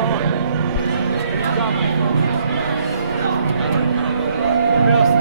He's coming. He's coming.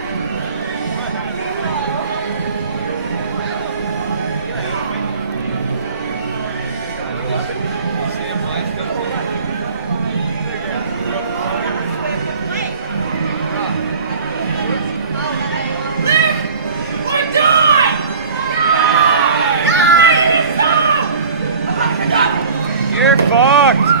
You're fucked.